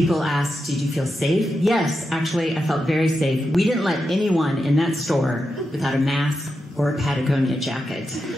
People ask, Did you feel safe? Yes, actually, I felt very safe. We didn't let anyone in that store without a mask or a Patagonia jacket.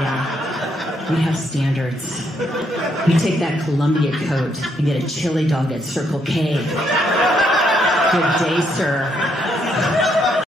Yeah, we have standards. We take that Columbia coat and get a chili dog at Circle K. Good day, sir.